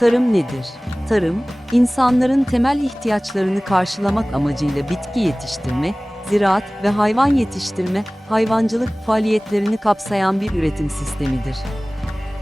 Tarım nedir? Tarım, insanların temel ihtiyaçlarını karşılamak amacıyla bitki yetiştirme, ziraat ve hayvan yetiştirme, hayvancılık faaliyetlerini kapsayan bir üretim sistemidir.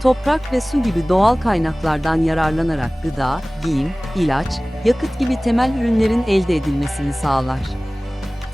Toprak ve su gibi doğal kaynaklardan yararlanarak gıda, giyim, ilaç, yakıt gibi temel ürünlerin elde edilmesini sağlar.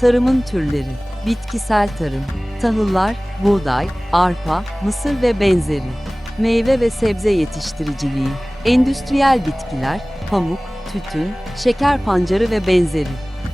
Tarımın türleri, bitkisel tarım, tahıllar, buğday, arpa, mısır ve benzeri, meyve ve sebze yetiştiriciliği, endüstriyel bitkiler, pamuk, tütün, şeker pancarı ve benzeri,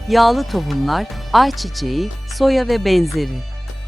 yağlı tohumlar, ayçiçeği, soya ve benzeri,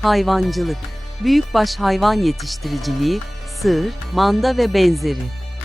hayvancılık, büyükbaş hayvan yetiştiriciliği, sığır, manda ve benzeri,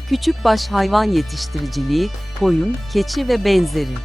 küçükbaş hayvan yetiştiriciliği, koyun, keçi ve benzeri,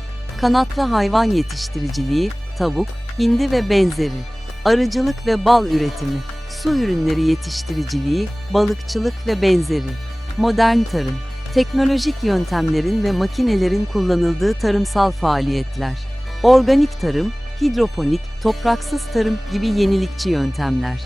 kanatlı hayvan yetiştiriciliği, tavuk, hindi ve benzeri, arıcılık ve bal üretimi, su ürünleri yetiştiriciliği, balıkçılık ve benzeri, modern tarım, teknolojik yöntemlerin ve makinelerin kullanıldığı tarımsal faaliyetler, organik tarım, hidroponik, topraksız tarım gibi yenilikçi yöntemler,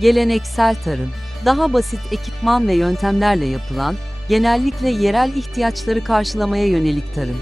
geleneksel tarım, daha basit ekipman ve yöntemlerle yapılan, genellikle yerel ihtiyaçları karşılamaya yönelik tarım.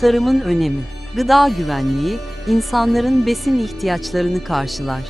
Tarımın önemi, gıda güvenliği, insanların besin ihtiyaçlarını karşılar.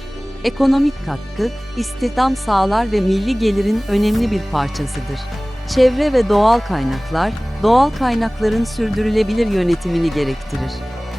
Ekonomik katkı, istihdam sağlar ve milli gelirin önemli bir parçasıdır. Çevre ve doğal kaynaklar, doğal kaynakların sürdürülebilir yönetimini gerektirir.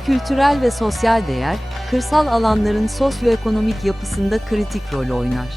Kültürel ve sosyal değer, kırsal alanların sosyoekonomik yapısında kritik rol oynar.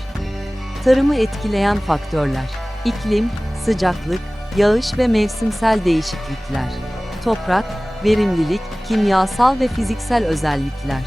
Tarımı etkileyen faktörler: iklim, sıcaklık, yağış ve mevsimsel değişiklikler. Toprak, verimlilik, kimyasal ve fiziksel özellikler.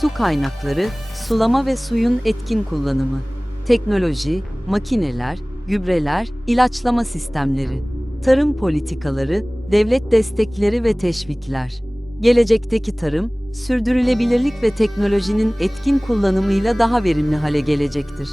Su kaynakları, sulama ve suyun etkin kullanımı. Teknoloji, makineler, gübreler, ilaçlama sistemleri. Tarım politikaları, devlet destekleri ve teşvikler. Gelecekteki tarım, sürdürülebilirlik ve teknolojinin etkin kullanımıyla daha verimli hale gelecektir.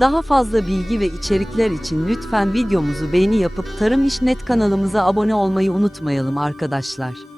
Daha fazla bilgi ve içerikler için lütfen videomuzu beğeni yapıp Tarım İş Net kanalımıza abone olmayı unutmayalım arkadaşlar.